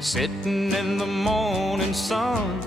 sitting in the morning sun.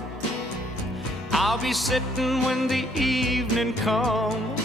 I'll be sitting when the evening comes,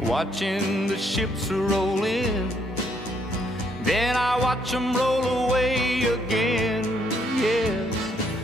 watching the ships roll in. Then I watch them roll away again. Yeah,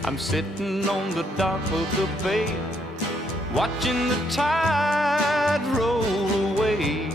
I'm sitting on the dock of the bay, watching the tide roll away.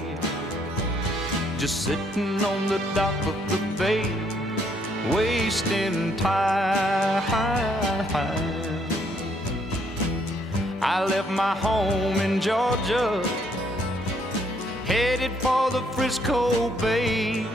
Just sitting on the dock of the bay, wasting time. I left my home in Georgia, headed for the Frisco Bay.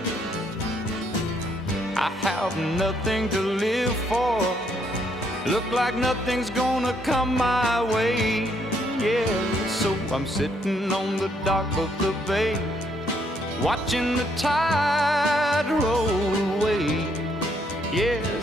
I have nothing to live for. Look like nothing's gonna come my way. Yeah, so I'm sitting on the dock of the bay, watching the tide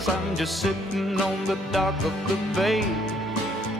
I'm just sitting on the dock of the bay,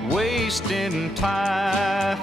wasting time.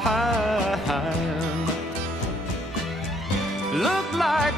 Look like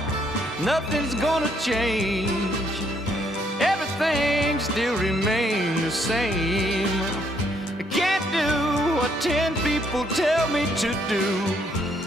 nothing's gonna change. Everything still remains the same. I can't do what ten people tell me to do.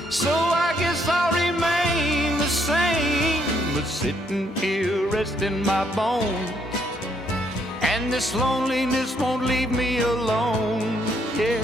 So I guess I'll remain the same. But sitting here resting my bones. And this loneliness won't leave me alone. Yeah,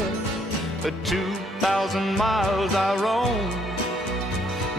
for 2,000 miles I roam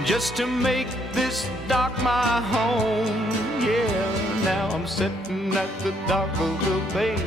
just to make this dock my home. Yeah, now I'm sitting at the dock of the bay,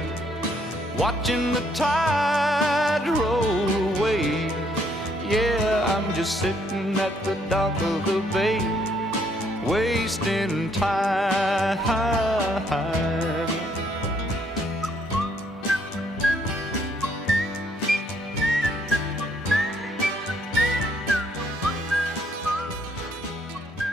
watching the tide roll away. Yeah, I'm just sitting at the dock of the bay, wasting time.